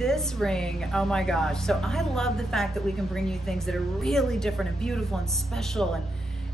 this ring, oh my gosh. So I love the fact that we can bring you things that are really different and beautiful and special and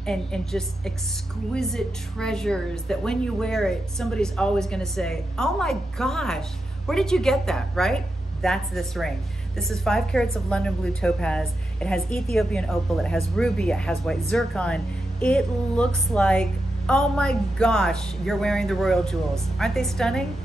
and, and just exquisite treasures that when you wear it, somebody's always gonna say, oh my gosh, where did you get that, right? That's this ring. This is five carats of London blue topaz. It has Ethiopian opal, it has ruby, it has white zircon. It looks like, oh my gosh, you're wearing the royal jewels. Aren't they stunning?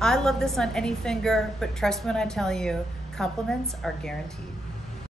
I love this on any finger, but trust me when I tell you, compliments are guaranteed.